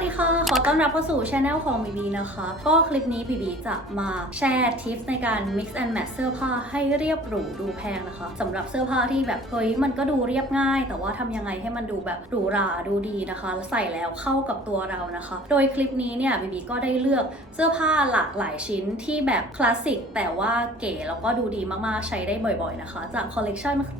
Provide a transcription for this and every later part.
วัสดีค่ะ ขอต้อนรับเข้าสู่ช anel ของบีบีนะคะ ก็คลิปนี้บีบีจะมาแชร์ทิปในการ mix and match เสื้อผ้าให้เรียบหรูดูแพงนะคะสำหรับเสื้อผ้าที่แบบเฮ้ยมันก็ดูเรียบง่าย แต่ว่าทำยังไงให้มันดูแบบหรูหราดูดีนะคะแล้วใส่แล้วเข้ากับตัวเรานะคะ โดยคลิปนี้เนี่ยบีบีก็ได้เลือกเสื้อผ้าหลากหลายชิ้นที่แบบคลาสสิกแต่ว่าเก๋แล้วก็ดูดีมากๆใช้ได้บ่อยๆนะคะ จากคอลเลกชัน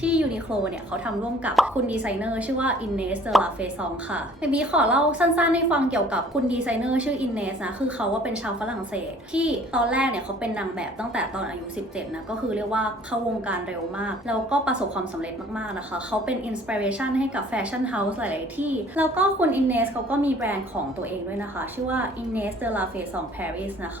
ที่ยูนิโคลเนี่ยเขาทำร่วมกับคุณดีไซเนอร์ชื่อว่า Ines de la f a i s o n ค่ะบีบีขอเล่าสั้นๆให้ฟังเกี่ยวกับคุณดีไซเนอร์ชื่อ Ines นสนะคือเขาว่าเป็นชาวฝรั่งเศส ที่ตอนแรกเนี่ยเขาเป็นนางแบบตั้งแต่ตอนอายุ 17 นะ ก็คือเรียกว่าเข้าวงการเร็วมาก แล้วก็ประสบความสำเร็จมากๆนะคะ เขาเป็นอินสปิเรชันให้กับแฟชั่นเฮาส์หลาย ๆ ที่ แล้วก็คุณ Ines เขาก็มีแบรนด์ของตัวเองด้วยนะคะ ชื่อว่า Ines de la f a i s o n Paris นะค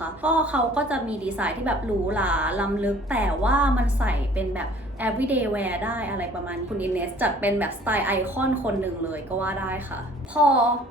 ะ ก็เขาก็จะมีดีไซน์ที่แบบหรูหราล้ำลึกแต่ว่ามันใส่เป็นแบบ everyday wear ได้อะไรประมาณนี้คุณอินเนสจัดเป็นแบบสไตล์ไอคอนคนหนึ่งเลยก็ว่าได้ค่ะ พอ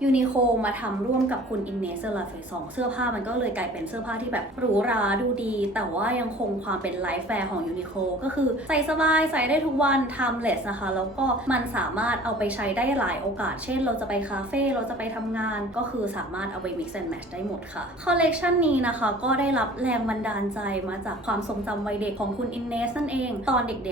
ยูนิโคมาทำร่วมกับคุณอินเนสเซอร์ลาเฟสองเสื้อผ้ามันก็เลยกลายเป็นเสื้อผ้าที่แบบหรูหราดูดี แต่ว่ายังคงความเป็นไลฟ์แฟร์ของยูนิโคก็คือใส่สบายใส่ได้ทุกวัน timeless นะคะ แล้วก็มันสามารถเอาไปใช้ได้หลายโอกาส เช่น เราจะไปคาเฟ่เราจะไปทำงานก็คือสามารถเอาไป mix and match ได้หมดค่ะคอลเลกชันนี้นะคะก็ได้รับแรงบันดาลใจมาจากความทรงจำวัยเด็กของคุณอินเนสนั่นเอง ตอนเด็ก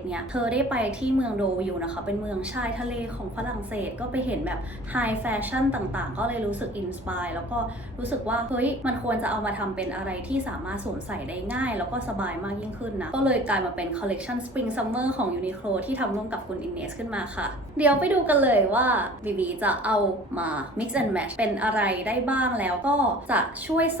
ๆ เนี่ยเธอได้ไปที่เมืองโดวิวนะคะ เป็นเมืองชายทะเลของฝรั่งเศสก็ไปเห็นแบบไฮแฟชั่นต่างๆ ก็เลยรู้สึกอินสปายแล้วก็รู้สึกว่าเฮ้ยมันควรจะเอามาทำเป็นอะไรที่สามารถสวมใส่ได้ง่าย แล้วก็สบายมากยิ่งขึ้นนะก็เลยกลายมาเป็นคอลเลกชัน Spring Summer ของ Uniqlo ที่ทำร่วมกับคุณอินเนสขึ้นมาค่ะ เดี๋ยวไปดูกันเลยว่าบีบีจะเอามา mix and match เป็นอะไรได้บ้างแล้วก็จะช่วยเส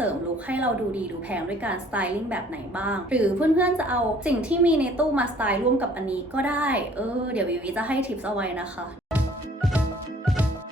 ริมลุคให้เราดูดีดูแพงด้วยการสไตลิ่งแบบไหนบ้าง หรือเพื่อนๆจะเอาสิ่งที่มีในตู้มาสไตล์ร่วมกับอันนี้ก็ได้ เออ เดี๋ยววิวิจะให้ทิปส์เอาไว้นะคะ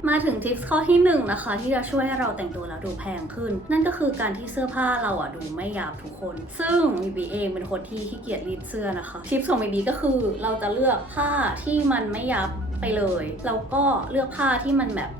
มาถึงทิปส์ข้อที่1นงนะคะ ที่จะช่วยให้เราแต่งตัวแล้วดูแพงขึ้น นั่นก็คือการที่เสื้อผ้าเราอะดูไม่หยาบทุกคน ซึ่งบีบีเองเป็นคนที่ขี้เกียจรีดเสื้อนะคะทิปส์ของบีบีก็คือเราจะเลือกผ้าที่มันไม่หยับไปเลยแล้วก็เลือกผ้าที่มันแบบ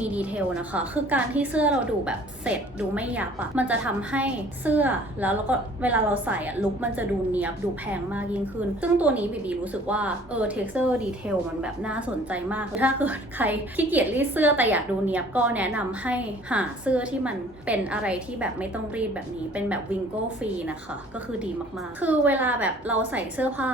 มีดีเทลนะคะ คือการที่เสื้อเราดูแบบเสร็จดูไม่ยับอะมันจะทำให้เสื้อแล้วเราก็เวลาเราใส่อะลุคมันจะดูเนียบดูแพงมากยิ่งขึ้น ซึ่งตัวนี้บีบีรู้สึกว่าเออ texture detail มันแบบน่าสนใจมาก ถ้าเกิดใครขี้เกียจรีดเสื้อแต่อยากดูเนียบก็แนะนำให้หาเสื้อที่มันเป็นอะไรที่แบบไม่ต้องรีดแบบนี้ เป็นแบบวิงโก้ฟรีนะคะ ก็คือดีมากๆ คือเวลาแบบเราใส่เสื้อผ้า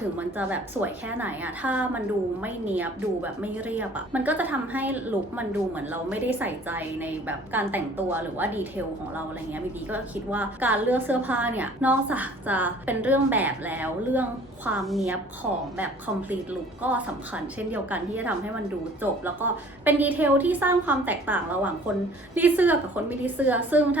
ถึงมันจะแบบสวยแค่ไหนอะถ้ามันดูไม่เนียบดูแบบไม่เรียบอะมันก็จะทำให้ลุคมันดูเหมือนเราไม่ได้ใส่ใจในแบบการแต่งตัวหรือว่าดีเทลของเราอะไรเงี้ยบีบีก็คิดว่าการเลือกเสื้อผ้าเนี่ยนอกจากจะเป็นเรื่องแบบแล้วเรื่องความเนียบของแบบ complete look ก็สำคัญเช่นเดียวกันที่จะทำให้มันดูจบ แล้วก็เป็นดีเทลที่สร้างความแตกต่างระหว่างคนรีเสื้อกับคนไม่รีเสื้อ ซึ่งถ้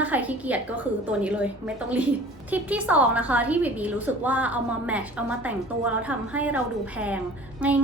าใครขี้เกียจก็คือตัวนี้เลยไม่ต้องรีทิปที่ 2 นะคะ ที่บีบีรู้สึกว่าเอามาแมทช์เอามาแต่งตัวแล้วทำให้เราดูแพง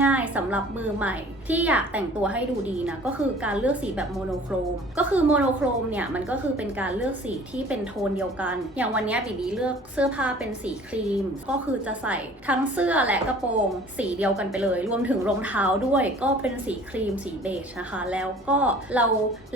ง่ายๆสำหรับมือใหม่ ที่อยากแต่งตัวให้ดูดีนะก็คือการเลือกสีแบบโมโนโครม ก็คือโมโนโครมเนี่ยมันก็คือเป็นการเลือกสีที่เป็นโทนเดียวกัน อย่างวันนี้บีบีเลือกเสื้อผ้าเป็นสีครีม ก็คือจะใส่ทั้งเสื้อและกระโปรง สีเดียวกันไปเลย รวมถึงรองเท้าด้วยก็เป็นสีครีมสีเบจนะคะ แล้วก็เรา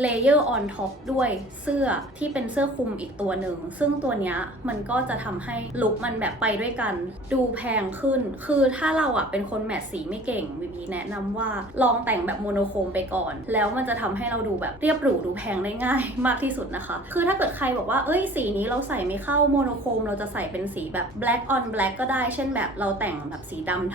เลเยอร์ออนท็อปด้วยเสื้อที่เป็นเสื้อคลุมอีกตัวหนึ่งซึ่งตัวเนี้ยมันก็จะทำให้ลุคมันแบบไปด้วยกัน ดูแพงขึ้น คือถ้าเราอะเป็นคนแมทสีไม่เก่งบีบีแนะนำว่าลองแต่งแบบโมโนโครมไปก่อน แล้วมันจะทำให้เราดูแบบเรียบหรูดูแพงได้ง่ายมากที่สุดนะคะ คือถ้าเกิดใครบอกว่าเอ้ยสีนี้เราใส่ไม่เข้าโมโนโครมเราจะใส่เป็นสีแบบ black on black ก็ได้ เช่นแบบเราแต่งแบบสีดำ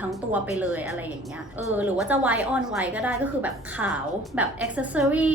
ทั้งตัวไปเลยอะไรอย่างเงี้ยเออหรือว่าจะ white on white ก็ได้ก็คือแบบขาวแบบ accessory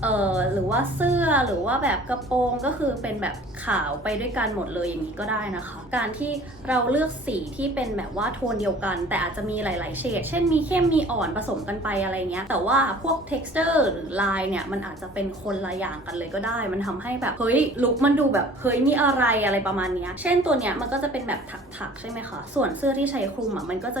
เออหรือว่าเสื้อหรือว่าแบบกระโปรงก็คือเป็นแบบขาวไปด้วยกันหมดเลยอย่างนี้ก็ได้นะคะ การที่เราเลือกสีที่เป็นแบบว่าโทนเดียวกัน แต่อาจจะมีหลาย ๆ เฉดเช่นมีเข้มมีอ่อนผสมกันไปอะไรเงี้ย แต่ว่าพวก texture หรือลายเนี่ยมันอาจจะเป็นคนละอย่างกันเลยก็ได้ มันทำให้แบบเฮ้ยลุคมันดูแบบเฮ้ยมีอะไรอะไรประมาณนี้เช่นตัวเนี้ยมันก็จะเป็นแบบถักๆใช่ไหมคะส่วนเสื้อที่ใช้คลุมอะมันก็จะ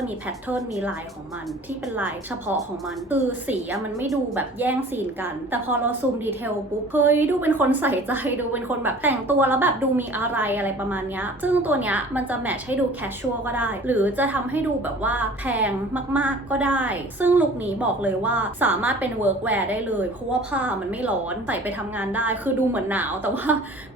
มีแพทเทิร์นมีลายของมันที่เป็นลายเฉพาะของมัน คือสีอะมันไม่ดูแบบแย่งซีนกัน แต่พอเราซูมดีเทลปุ๊บเฮ้ยดูเป็นคนใส่ใจดูเป็นคนแบบแต่งตัวแล้วแบบดูมีอะไรอะไรประมาณเนี้ยซึ่งตัวเนี้ยมันจะแมทช์ให้ดูแคชชวลก็ได้ หรือจะทำให้ดูแบบว่าแพงมากๆก็ได้ ซึ่งลุคนี้บอกเลยว่าสามารถเป็นเวิร์กแวร์ได้เลย เพราะว่าผ้ามันไม่ร้อนใส่ไปทำงานได้ คือดูเหมือนหนาว แต่ว่า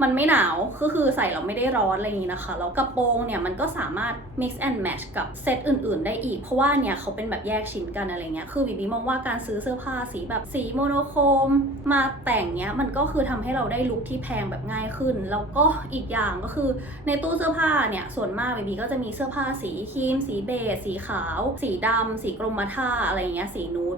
มันไม่หนาวก็คือใส่แล้วไม่ได้ร้อนอะไรอย่างนี้นะคะแล้วกระโปรงเนี่ยมันก็สามารถ mix and match กับเซตอื่น ๆ ได้อีก เพราะว่าเนี่ยเขาเป็นแบบแยกชิ้นกันอะไรเงี้ยคือบีบีมองว่าการซื้อเสื้อผ้าสีแบบสีโมโนโครมมาแต่งเนี้ยมันก็คือทำให้เราได้ลุคที่แพงแบบง่ายขึ้น แล้วก็อีกอย่างก็คือในตู้เสื้อผ้าเนี่ยส่วนมากบีบีก็จะมีเสื้อผ้าสีครีม สีเบจสีขาว สีดำสีกรมท่าอะไรเงี้ยสีนูด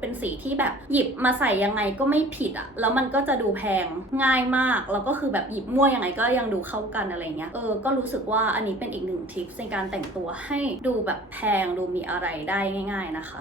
เป็นสีที่แบบหยิบมาใส่ยังไงก็ไม่ผิดอะแล้วมันก็จะดูแพงง่ายมากแล้วก็คือแบบหยิบมั่วยังไงก็ยังดูเข้ากันอะไรเงี้ยเออก็รู้สึกว่าอันนี้เป็นอีกหนึ่งทิปในการแต่งตัวให้ดูแบบแพงดูมีอะไรได้ง่าย ๆนะคะ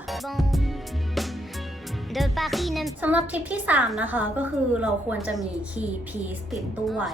de Paris n'aime สำหรับทิปที่ 3 นะคะ ก็คือเราควรจะมี key piece ติดตู้ไว้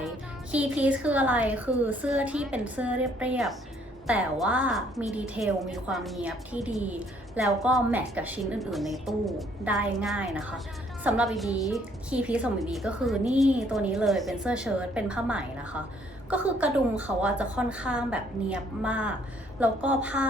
key piece คืออะไรคือเสื้อที่เป็นเสื้อเรียบๆ แต่ว่ามีดีเทลมีความเนียบที่ดี แล้วก็แมทกับชิ้นอื่นๆในตู้ได้ง่ายนะคะสำหรับบีบี key piece ของบีบีก็คือนี่ตัวนี้เลยเป็นเสื้อเชิ้ตเป็นผ้าไหมนะคะ ก็คือกระดุมเขาอะจะค่อนข้างแบบเนียบมาก แล้วก็ผ้า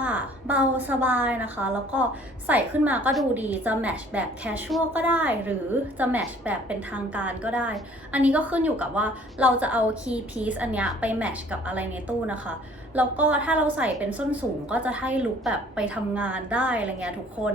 เบาสบายนะคะ แล้วก็ใส่ขึ้นมาก็ดูดีจะแมชแบบแคชชวลก็ได้ หรือจะแมชแบบเป็นทางการก็ได้ อันนี้ก็ขึ้นอยู่กับว่าเราจะเอาคีย์พีซอันเนี้ยไปแมชกับอะไรในตู้นะคะ แล้วก็ถ้าเราใส่เป็นส้นสูงก็จะให้ลุคแบบไปทำงานได้อะไรเงี้ยทุกคน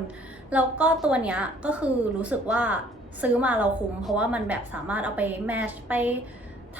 แล้วก็ตัวเนี้ยก็คือรู้สึกว่าซื้อมาเราคุ้มเพราะว่ามันแบบสามารถเอาไปแมชไป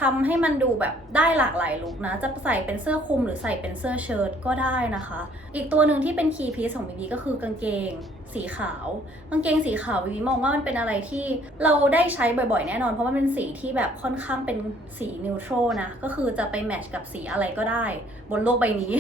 ทำให้มันดูแบบได้หลากหลายลุคนะ จะใส่เป็นเสื้อคลุมหรือใส่เป็นเสื้อเชิ้ตก็ได้นะคะ อีกตัวหนึ่งที่เป็นคีย์พีซของบีบีก็คือกางเกงสีขาว กางเกงสีขาวบีบีมองว่ามันเป็นอะไรที่เราได้ใช้บ่อยๆ แน่นอน เพราะว่ามันเป็นสีที่แบบค่อนข้างเป็นสีนิวทรัลนะ ก็คือจะไปแมทช์กับสีอะไรก็ได้ บนโลกใบนี้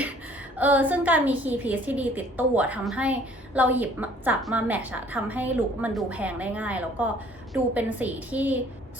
เออซึ่งการมีคีย์พีซที่ดีติดตัวทำให้เราหยิบจับมาแมทช์อะทำให้ลุคมันดูแพงได้ง่าย แล้วก็ดูเป็นสีที่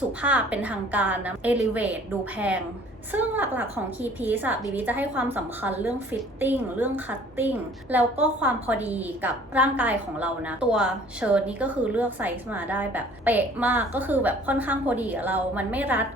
สุภาพเป็นทางการนะ elevate ดูแพง ซึ่งหลักๆของ key piece อะบีบีจะให้ความสำคัญเรื่อง fitting เรื่อง cutting แล้วก็ความพอดีกับร่างกายของเรานะ ตัวเชิ้ตนี้ก็คือเลือกไซส์มาได้แบบเป๊ะมากก็คือแบบค่อนข้างพอดีกับเรา มันไม่รัด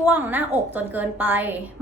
ช่วงหน้าอกจนเกินไป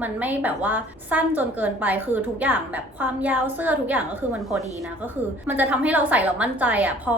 มันไม่แบบว่าสั้นจนเกินไปคือทุกอย่างแบบความยาวเสื้อทุกอย่างก็คือมันพอดีนะก็คือ มันจะทำให้เราใส่เรามั่นใจอะพอ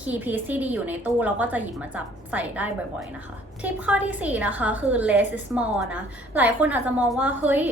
key piece ที่ดีอยู่ในตู้เราก็จะหยิบมาจับใส่ได้บ่อยๆนะคะ ทิปข้อทีสี่ 4 นะคะคือ less is more นะหลายคนอาจจะมองว่าเฮ้ย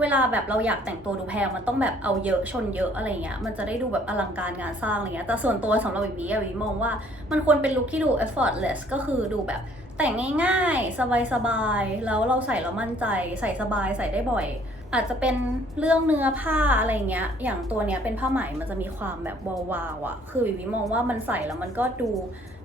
เวลาแบบเราอยากแต่งตัวดูแพงมันต้องแบบเอาเยอะชนเยอะอะไรเงี้ยมันจะได้ดูแบบอลังการงานสร้างอะไรเงี้ยแต่ส่วนตัวสำหรับวิบีอะวิมองว่ามันควรเป็นลุคที่ดู effortless ก็คือดูแบบ แต่งง่ายๆ สบายๆ แล้วเราใส่แล้วมั่นใจใส่สบายใส่ได้บ่อย อาจจะเป็นเรื่องเนื้อผ้าอะไรเงี้ย อย่างตัวเนี้ยเป็นผ้าไหมมันจะมีความแบบวาวๆอะคือวิวิมองว่ามันใส่แล้วมันก็ดู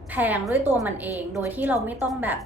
แพงด้วยตัวมันเอง โดยที่เราไม่ต้องแบบ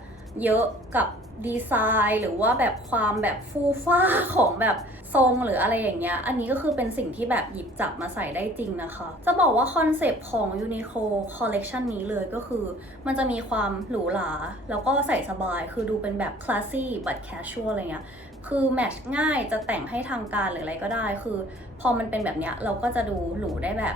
เยอะกับ ดีไซน์หรือว่าแบบความแบบฟูฟ้าของแบบทรงหรืออะไรอย่างเงี้ย อันนี้ก็คือเป็นสิ่งที่แบบหยิบจับมาใส่ได้จริงนะคะ จะบอกว่าคอนเซปต์ของ Uniqlo Collection นี้เลยก็คือ มันจะมีความหรูหราแล้วก็ใส่สบาย คือดูเป็นแบบคลาสซี่บัตแคชชวลอะไรเงี้ย คือแมทช์ง่ายจะแต่งให้ทางการหรืออะไรก็ได้ คือพอมันเป็นแบบเนี้ยเราก็จะดูหรูได้แบบ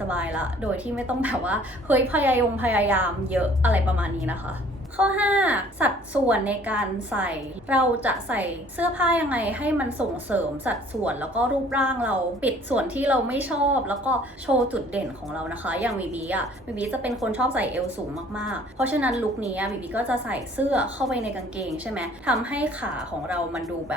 สบายๆละ โดยที่ไม่ต้องแบบว่าเฮ้ยพยายงพยายามเยอะอะไรประมาณนี้นะคะ ข้อ 5 สัดส่วนในการใส่ เราจะใส่เสื้อผ้ายังไงให้มันส่งเสริมสัดส่วนแล้วก็รูปร่างเราปิดส่วนที่เราไม่ชอบ แล้วก็โชว์จุดเด่นของเรานะคะ อย่างบีบีอะบีบีจะเป็นคนชอบใส่เอวสูงมากๆ เพราะฉะนั้นลุคนี้บีบีก็จะใส่เสื้อเข้าไปในกางเกงใช่ไหมทำให้ขาของเรามันดูแบ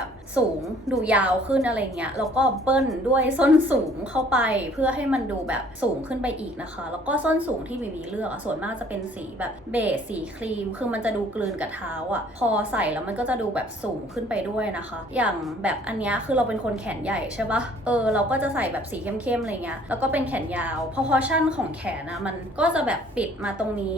บสูง ดูยาวขึ้นอะไรเงี้ยแล้วก็เบิ้ลด้วยส้นสูงเข้าไป เพื่อให้มันดูแบบสูงขึ้นไปอีกนะคะ แล้วก็ส้นสูงที่บีบีเลือกส่วนมากจะเป็นสีแบบเบจสีครีมคือมันจะดูกลืนกับเท้าอะ พอใส่แล้วมันก็จะดูแบบสูงขึ้นไปด้วยนะคะ อย่างแบบอันนี้คือเราเป็นคนแขนใหญ่ใช่ปะเออเราก็จะใส่แบบสีเข้มๆอะไรเงี้ย แล้วก็เป็นแขนยาว พอพอชั่นของแขนนะมันก็จะแบบปิดมาตรงนี้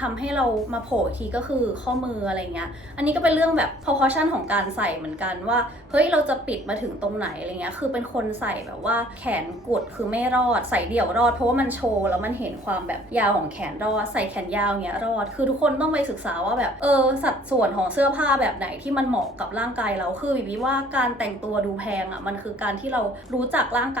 ทำให้เรามาโผล่อีกทีก็คือข้อมืออะไรเงี้ย อันนี้ก็เป็นเรื่องแบบ proportion ของการใส่เหมือนกันว่า เฮ้ยเราจะปิดมาถึงตรงไหนอะไรเงี้ย คือเป็นคนใส่แบบว่าแขนกุดคือไม่รอด ใส่เดี่ยวรอดเพราะว่ามันโชว์แล้วมันเห็นความแบบยาวของแขนรอด ใส่แขนยาวเงี้ยรอด คือทุกคนต้องไปศึกษาว่าแบบเออสัดส่วนของเสื้อผ้าแบบไหนที่มันเหมาะกับร่างกายเราคือวิวว่าการแต่งตัวดูแพงอะมันคือการที่เรารู้จักร่างก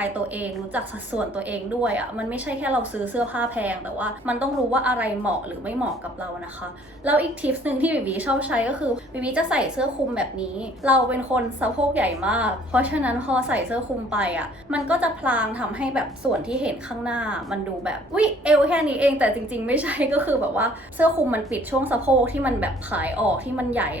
ายตัวเอง รู้จักสัดส่วนตัวเองด้วยอะมันไม่ใช่แค่เราซื้อเสื้อผ้าแพง แต่ว่ามันต้องรู้ว่าอะไรเหมาะหรือไม่เหมาะกับเรานะคะแล้วอีกทิปหนึ่งที่บิบีชอบใช้ก็คือบิบีจะใส่เสื้อคลุมแบบนี้ เราเป็นคนสะโพกใหญ่มาก เพราะฉะนั้นพอใส่เสื้อคลุมไปอะมันก็จะพลางทำให้แบบส่วนที่เห็นข้างหน้า มันดูแบบวิเอวแค่นี้เองแต่จริง ๆ ไม่ใช่ก็คือแบบว่าเสื้อคลุมมันปิดช่วงสะโพกที่ที่มันแบบผายออกที่มันใหญ่อ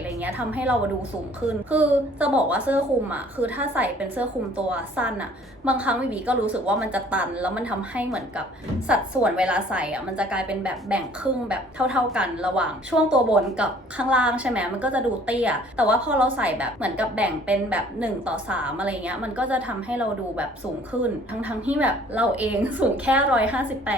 ะไรเงี้ยทำให้เราดูสูงขึ้น คือจะบอกว่าเสื้อคลุมอะคือถ้าใส่เป็นเสื้อคลุมตัวสั้นอะบางครั้งวิบีก็รู้สึกว่ามันจะตัน แล้วมันทำให้เหมือนกับสัดส่วนเวลาใส่อะมันจะกลายเป็นแบบแบ่งครึ่งแบบเท่า ๆกันระหว่าง ช่วงตัวบนกับข้างล่างใช่ไหมมันก็จะดูเตี้ย แต่ว่าพอเราใส่แบบเหมือนกับแบ่งเป็นแบบ1ต่อ3อะไรเงี้ยมันก็จะทำให้เราดูแบบสูงขึ้น ทั้งๆที่แบบเราเองสูงแค่ร้อยห้าสิบแป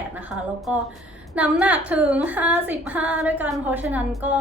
ดนะคะ แล้วก็ น้ำหนักถึง 55 ด้วยกัน เพราะฉะนั้นก็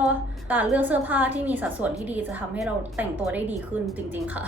การเลือกเสื้อผ้าที่มีสัดส่วนที่ดีจะทำให้เราแต่งตัวได้ดีขึ้นจริง ๆ ค่ะ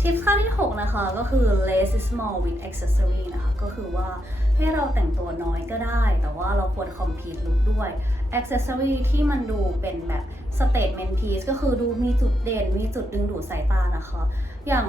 ทิปข้อที่ 6 นะคะ ก็คือ less is more with accessory นะคะ ก็คือว่าให้เราแต่งตัวน้อยก็ได้ แต่ว่าเราควร complete look ด้วย accessory ที่มันดูเป็นแบบ statement piece ก็คือดูมีจุดเด่น มีจุดดึงดูดสายตานะคะ อย่าง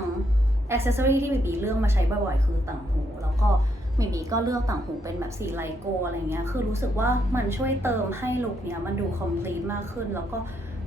accessory ที่บีบีเลือกมาใช้บ่อยๆ คือต่างหู แล้วก็ บีบีก็เลือกต่างหูเป็นแบบสีไลโกอะไรเงี้ย คือรู้สึกว่ามันช่วยเติมให้ลุคเนี้ยมันดูคอมพลีทมากขึ้น แล้วก็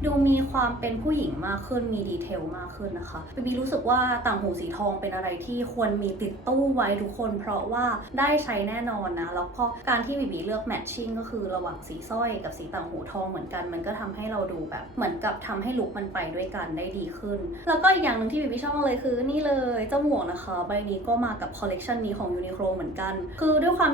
ดูมีความเป็นผู้หญิงมากขึ้นมีดีเทลมากขึ้นนะคะบีบีรู้สึกว่าต่างหูสีทองเป็นอะไรที่ควรมีติดตู้ไว้ทุกคน เพราะว่าได้ใช้แน่นอนนะ แล้วก็การที่บีบีเลือกแมทชิ่งก็คือระหว่างสีสร้อยกับสีต่างหูทองเหมือนกัน มันก็ทำให้เราดูแบบ เหมือนกับทำให้ลุคมันไปด้วยกันได้ดีขึ้น แล้วก็อีกอย่างหนึ่งที่บีบีชอบมากเลยคือนี่เลยเจ้าหมวกนะคะ ใบนี้ก็มากับคอลเลกชันนี้ของ Uniqlo เหมือนกัน คือด้วยความ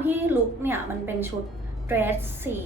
ที่ลุคเนี่ยมันเป็นชุด ดรสสี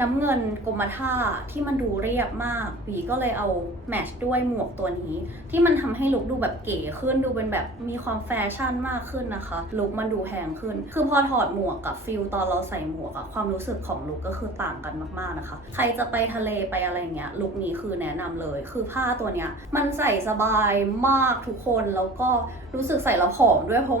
น้ำเงินกรมท่าที่มันดูเรียบมากบีก็เลยเอาแมทช์ด้วยหมวกตัวนี้ ที่มันทำให้ลุคดูแบบเก๋ขึ้นดูเป็นแบบมีความแฟชั่นมากขึ้นนะคะลุคมันดูแพงขึ้น คือพอถอดหมวกกับฟิลตอนเราใส่หมวกอะความรู้สึกของลุคก็คือต่างกันมากๆนะคะ ใครจะไปทะเลไปอะไรเงี้ยลุคนี้คือแนะนำเลย คือผ้าตัวเนี้ยมันใส่สบายมากทุกคนแล้วก็รู้สึกใส่แล้วผอมด้วยเพราะ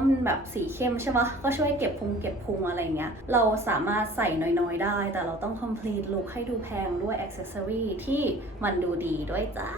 มันแบบสีเข้มใช่ปะก็ช่วยเก็บพุงเก็บพุงอะไรเงี้ยเราสามารถใส่น้อยๆได้ แต่เราต้อง complete look ให้ดูแพงด้วย accessory ที่มันดูดีด้วยจ้า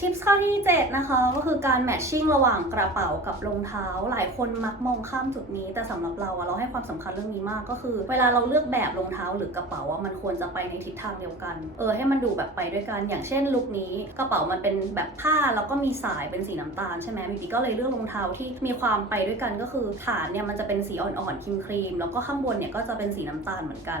ทิปส์ข้อที่ 7 นะคะ ก็คือการแมทชิ่งระหว่างกระเป๋ากับรองเท้า หลายคนมักมองข้ามจุดนี้ แต่สำหรับเราอะเราให้ความสำคัญเรื่องนี้มากก็คือ เวลาเราเลือกแบบรองเท้าหรือกระเป๋าอะมันควรจะไปในทิศทางเดียวกัน เออให้มันดูแบบไปด้วยกัน อย่างเช่นลุคนี้กระเป๋ามันเป็นแบบผ้าแล้วก็มีสายเป็นสีน้ำตาลใช่ไหมบีบีก็เลยเลือกรองเท้าที่มีความไปด้วยกันก็คือฐานเนี่ยมันจะเป็นสีอ่อนๆครีมครีมแล้วก็ข้างบนเนี่ยก็จะเป็นสีน้ำตาลเหมือนกัน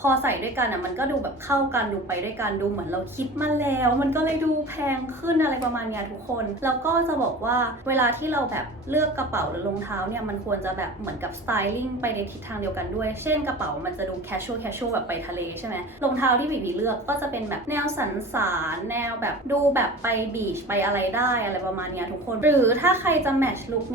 พอใส่ด้วยกันอะมันก็ดูแบบเข้ากันดูไปด้วยกันดูเหมือนเราคิดมาแล้ว มันก็เลยดูแพงขึ้นอะไรประมาณเนี้ยทุกคน แล้วก็จะบอกว่าเวลาที่เราแบบเลือกกระเป๋าหรือรองเท้าเนี่ยมันควรจะแบบเหมือนกับสไตลิ่งไปในทิศทางเดียวกันด้วย เช่นกระเป๋ามันจะดูแคชชวลแคชชวลแบบไปทะเลใช่ไหมรองเท้าที่บีบีเลือกก็จะเป็นแบบแนวสันสานแนวแบบดูแบบไปบีชไปอะไรได้อะไรประมาณเนี้ยทุกคน หรือถ้าใครจะแมทช์ลุค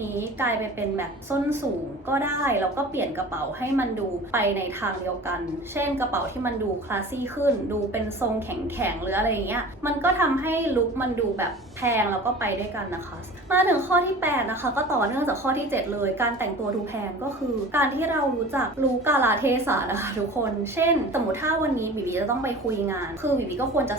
นี้กลายไปเป็นแบบส้นสูงก็ได้แล้วก็เปลี่ยนกระเป๋าให้มันดูไปในทางเดียวกัน เช่นกระเป๋าที่มันดูคลาสซี่ขึ้น ดูเป็นทรงแข็งๆหรืออะไรอย่างเงี้ยมันก็ทำให้ลุคมันดูแบบแพงแล้วก็ไปด้วยกันนะคะ มาถึงข้อที่ 8 นะคะ ก็ต่อเนื่องจากข้อที่ 7 เลย การแต่งตัวดูแพงก็คือ การที่เรารู้จักรู้กาลเทศะนะคะทุกคน เช่น สมมติถ้าวันนี้บีบีจะต้องไปคุยงาน คือบีบีก็ควรจะ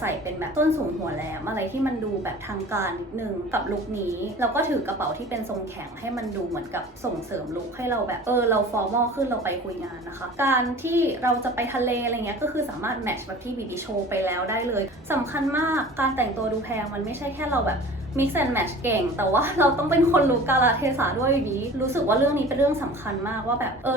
ใส่เป็นแบบต้นสูงหัวแหลมอะไรที่มันดูแบบทางการนิดนึงกับลุคนี้แล้วก็ถือกระเป๋าที่เป็นทรงแข็งให้มันดูเหมือนกับส่งเสริมลุคให้เราแบบเออเราฟอร์มอลขึ้นเราไปคุยงานนะคะ การที่เราจะไปทะเลอะไรเงี้ยก็คือสามารถแมทช์แบบที่บีบีโชว์ไปแล้วได้เลยสำคัญมากการแต่งตัวดูแพงมันไม่ใช่แค่เราแบบ mix and match เก่ง แต่ว่าเราต้องเป็นคนรู้กาลเทศะด้วยอย่างนี้รู้สึกว่าเรื่องนี้เป็นเรื่องสำคัญมากว่าแบบเออ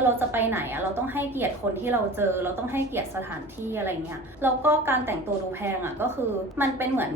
เราจะไปไหนอะเราต้องให้เกียรติคนที่เราเจอ เราต้องให้เกียรติสถานที่อะไรเงี้ยแล้วก็การแต่งตัวดูแพงอะก็คือมันเป็นเหมือน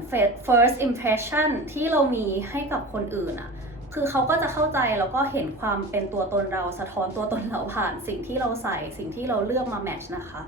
first impression ที่เรามีให้กับคนอื่นอะคือเขาก็จะเข้าใจแล้วก็เห็นความเป็นตัวตนเราสะท้อนตัวตนเราผ่านสิ่งที่เราใส่สิ่งที่เราเลือกมาแมทช์นะคะ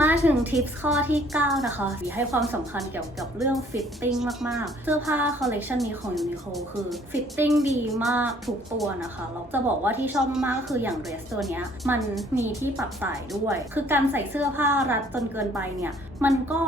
มาถึงทิปส์ข้อที่ 9 นะคะสีให้ความสำคัญเกี่ยวกับเรื่องฟิตติ้งมาก ๆ เสื้อผ้าคอลเลกชันนี้ของ Uniqlo คือฟิตติ้งดีมากทุกตัวนะคะแล้วจะบอกว่าที่ชอบมากๆก็คืออย่างเดรสตัวนี้มันมีที่ปรับสายด้วย คือการใส่เสื้อผ้ารัดจนเกินไปเนี่ยมันก็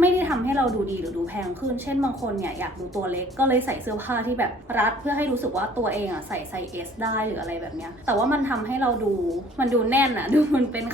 ไม่ได้ทำให้เราดูดีหรือดูแพงขึ้น เช่นบางคนเนี่ยอยากดูตัวเล็กก็เลยใส่เสื้อผ้าที่แบบรัดเพื่อให้รู้สึกว่าตัวเองอะใส่ไซส์ S ได้หรืออะไรแบบเนี้ยแต่ว่ามันทำให้เราดูมันดูแน่นอะดูมันเป็น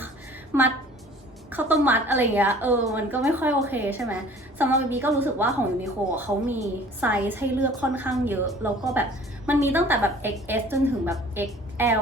มัด ข้าวต้มมัดอะไรเงี้ยเออมันก็ไม่ค่อยโอเคใช่ไหมสำหรับบีบีก็รู้สึกว่าของยูนิโคเขามีไซส์ให้เลือกค่อนข้างเยอะ แล้วก็แบบมันมีตั้งแต่แบบ XS จนถึงแบบ X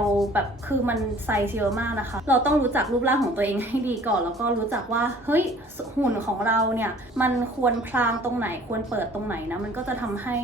L แบบคือมันไซส์เยอะมากนะคะ เราต้องรู้จักรูปร่างของตัวเองให้ดีก่อน แล้วก็รู้จักว่าเฮ้ยหุ่นของเราเนี่ย มันควรพลางตรงไหนควรเปิดตรงไหนนะ มันก็จะทำให้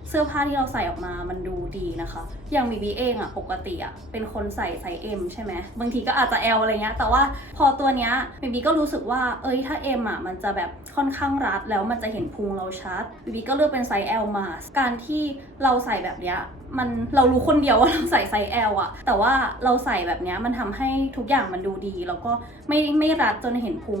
เสื้อผ้าที่เราใส่ออกมามันดูดีนะคะ อย่างบีบีเองอะปกติอะเป็นคนใส่ไซส์ M ใช่ไหม บางทีก็อาจจะ L อะไรเงี้ย แต่ว่าพอตัวเนี้ยบีบีก็รู้สึกว่า เอ้ยถ้า M อะมันจะแบบค่อนข้างรัดแล้วมันจะเห็นพุงเราชัดบีบีก็เลือกเป็นไซส์ L มา การที่เราใส่แบบเนี้ย มันเรารู้คนเดียวว่าเราใส่ไซส์ L อะแต่ว่าเราใส่แบบนี้มันทำให้ทุกอย่างมันดูดี แล้วก็ไม่ไม่รัดจนเห็นพุง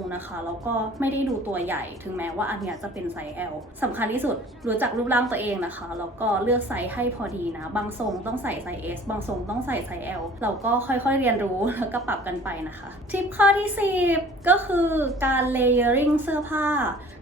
นะคะ แล้วก็ไม่ได้ดูตัวใหญ่ ถึงแม้ว่าอันเนี้ยจะเป็นไซส์ L สำคัญที่สุดรู้จักรูปร่างตัวเองนะคะ แล้วก็เลือกไซส์ให้พอดีนะ บางทรงต้องใส่ไซส์ S บางทรงต้องใส่ไซส์ L เราก็ค่อยๆเรียนรู้แล้วก็ปรับกันไปนะคะ ทิปข้อที่ 10 ก็คือการ layering เสื้อผ้า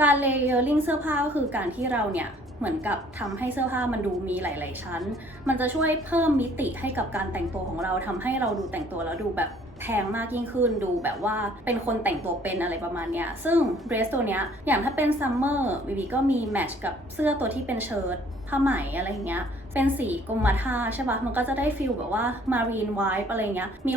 การ layering เสื้อผ้าก็คือการที่เราเนี่ย เหมือนกับทำให้เสื้อผ้ามันดูมีหลาย ๆ ชั้น มันจะช่วยเพิ่มมิติให้กับการแต่งตัวของเราทำให้เราดูแต่งตัวแล้วดูแบบแพงมากยิ่งขึ้นดูแบบว่าเป็นคนแต่งตัวเป็นอะไรประมาณเนี้ย ซึ่งเดรสตัวเนี้ยอย่างถ้าเป็นซัมเมอร์บีบีก็มีแมทช์กับเสื้อตัวที่เป็นเชิ้ตผ้าไหมอะไรเงี้ย เป็นสีกรมท่าใช่ปะมันก็จะได้ฟิลแบบว่ามารีนไวป์อะไรเงี้ย มี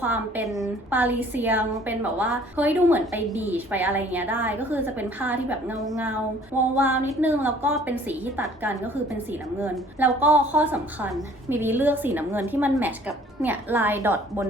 ความเป็นปารีเซียง เป็นแบบว่า เฮ้ยดูเหมือนไปบีชไปอะไรเงี้ยได้ ก็คือจะเป็นผ้าที่แบบเงาเงาวาวาวนิดนึง แล้วก็เป็นสีที่ตัดกันก็คือเป็นสีน้ำเงิน แล้วก็ข้อสำคัญมีบีเลือกสีน้ำเงินที่มันแมทช์กับเนี่ยลายดอทบน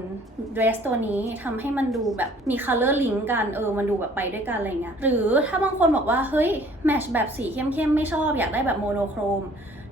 เดรสตัวนี้ทำให้มันดูแบบมีคัลเลอร์ลิงกันเออมันดูแบบไปด้วยกันอะไรเงี้ยหรือถ้าบางคนบอกว่าเฮ้ยแมทช์แบบสีเข้มๆไม่ชอบอยากได้แบบโมโนโครม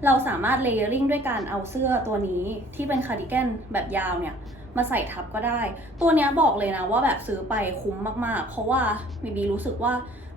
เราสามารถเลเยอริงด้วยการเอาเสื้อตัวนี้ที่เป็นคาร์ดิแกนแบบยาวเนี่ยมาใส่ทับก็ได้ ตัวเนี้ยบอกเลยนะว่าแบบซื้อไปคุ้มมากๆ เพราะว่าบีบีรู้สึกว่า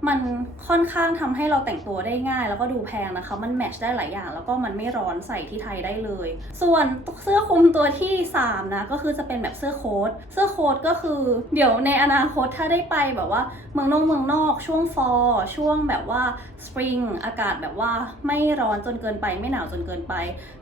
มันค่อนข้างทำให้เราแต่งตัวได้ง่าย แล้วก็ดูแพงนะคะ มันแมทช์ได้หลายอย่าง แล้วก็มันไม่ร้อนใส่ที่ไทยได้เลย ส่วนเสื้อคลุมตัวที่ 3 นะ ก็คือจะเป็นแบบเสื้อโค้ทเสื้อโค้ทก็คือ เดี๋ยวในอนาคตถ้าได้ไปแบบว่าเมืองนอกเมืองนอก ช่วงฟอร์ช่วงแบบว่าสปริงอากาศแบบว่าไม่ร้อนจนเกินไปไม่หนาวจนเกินไป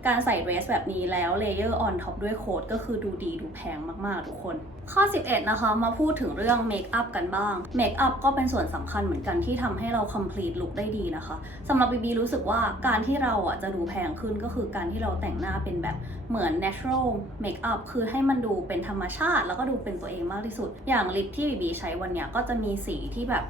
การใส่เดรสแบบนี้แล้วเลเยอร์ออนท็อปด้วยโค้ทก็คือดูดีดูแพงมากๆทุกคน ข้อ 11 นะคะมาพูดถึงเรื่องเมคอัพกันบ้างเมคอัพก็เป็นส่วนสำคัญเหมือนกันที่ทำให้เรา complete look ได้ดีนะคะสำหรับบีบีรู้สึกว่าการที่เราอะจะดูแพงขึ้นก็คือการที่เราแต่งหน้าเป็นแบบเหมือน natural makeup คือให้มันดูเป็นธรรมชาติ แล้วก็ดูเป็นตัวเองมากที่สุด อย่างลิปที่บีบีใช้วันเนี้ยก็จะมีสีที่แบบ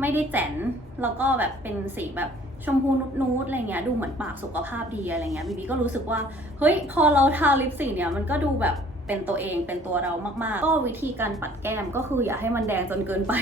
ไม่ได้แจ๋นแล้วก็แบบเป็นสีแบบชมพูนูดๆอะไรเงี้ยดูเหมือนปากสุขภาพดีอะไรเงี้ยบีบีก็รู้สึกว่า เฮ้ย พอเราทาลิปสีเนี่ยมันก็ดูแบบ เป็นตัวเองเป็นตัวเรามากๆ ก็วิธีการปัดแก้มก็คืออย่าให้มันแดงจนเกินไป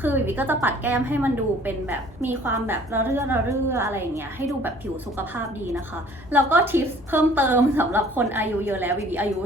คือวิก็จะปัดแก้มให้มันดูเป็นแบบมีความแบบระเรื่อระเรื่ออะไรอย่างเงี้ยให้ดูแบบผิวสุขภาพดีนะคะ แล้วก็ทิปเพิ่มเติมสำหรับคนอายุเยอะแล้ววิบีอายุ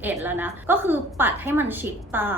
31แล้วนะ ก็คือปัดให้มันชิดตา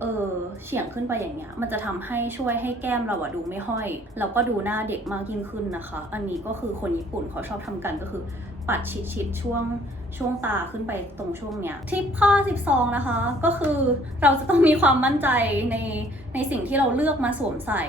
เออเฉียงขึ้นไปอย่างเงี้ย มันจะทำให้ช่วยให้แก้มเราอะดูไม่ห้อย แล้วก็ดูหน้าเด็กมากยิ่งขึ้นนะคะ อันนี้ก็คือคนญี่ปุ่นเขาชอบทำกันก็คือ ปัดชิดๆช่วงช่วงตาขึ้นไปตรงช่วงเนี้ยทิปข้อ 12 นะคะ ก็คือเราจะต้องมีความมั่นใจในในสิ่งที่เราเลือกมาสวมใส่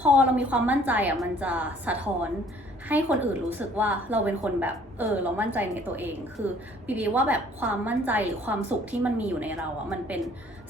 พอเรามีความมั่นใจอะมันจะสะท้อน ให้คนอื่นรู้สึกว่าเราเป็นคนแบบเออ เรามั่นใจในตัวเอง คือบีบีว่าแบบความมั่นใจหรือความสุขที่มันมีอยู่ในเราอะมันเป็น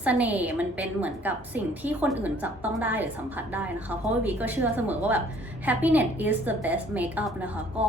เสน่ห์มันเป็นเหมือนกับสิ่งที่คนอื่นจับต้องได้หรือสัมผัสได้นะคะ เพราะว่าบีก็เชื่อเสมอว่าแบบ happiness is the best makeup นะคะ ก็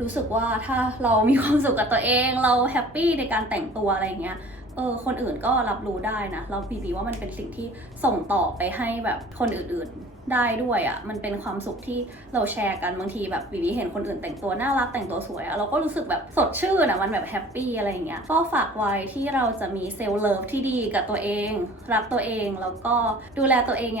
รู้สึกว่าถ้าเรามีความสุขกับตัวเองเราแฮปปี้ในการแต่งตัวอะไรเงี้ยเออคนอื่นก็รับรู้ได้นะ เราบีบีว่ามันเป็นสิ่งที่ส่งต่อไปให้แบบคนอื่นๆ ได้ด้วยอะ่ะ มันเป็นความสุขที่เราแชร์กันบางทีแบบบีบีเห็นคนอื่นแต่งตัวน่ารักแต่งตัวสวยอะ่ะเราก็รู้สึกแบบสดชื่นอะ่ะมันแบบแฮปปี้อะไรอย่างเงี้ยก็ฝากไว้ที่เราจะมีเซลล์เลิฟที่ดีกับตัวเอง รักตัวเองแล้วก็ดูแลตัวเองอ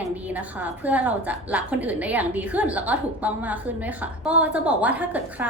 ย่างดีนะคะ เพื่อเราจะรักคนอื่นได้อย่างดีขึ้น แล้วก็ถูกต้องมากขึ้นด้วยค่ะ ก็จะบอกว่าถ้าเกิดใคร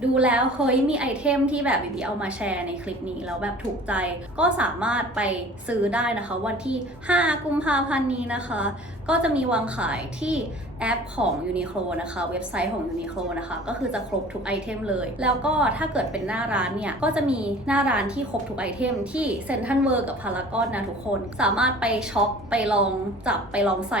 ดูแล้วเฮ้ยมีไอเทมที่แบบบีบีเอามาแชร์ในคลิปนี้แล้วแบบถูกใจ ก็สามารถไปซื้อได้นะคะ วันที่ 5 กุมภาพันธ์นี้นะคะ ก็จะมีวางขายที่ key แอปของ Uniqlo นะคะ เว็บไซต์ของ Uniqlo นะคะ ก็คือจะครบทุกไอเทมเลย แล้วก็ถ้าเกิดเป็นหน้าร้านเนี่ย ก็จะมีหน้าร้านที่ครบทุกไอเทมที่เซ็นทรัลเวิร์กับพารากอนนะทุกคน สามารถไปช็อปไปลองจับไปลองใส่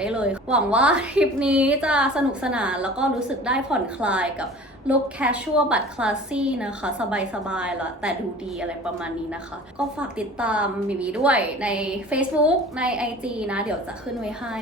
ได้เลย หวังว่าทริปนี้จะสนุกสนานแล้วก็รู้สึกได้ผ่อนคลายกับลุคแคชชัวบัตคลาสซี่นะคะ สบายๆแล้วแต่ดูดีอะไรประมาณนี้นะคะ ก็ฝากติดตามบีบีด้วยใน Facebook ใน IG นะ เดี๋ยวจะขึ้นไว้ให้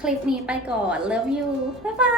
คลิปนี้ไปก่อน Love you บ๊ายบา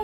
ย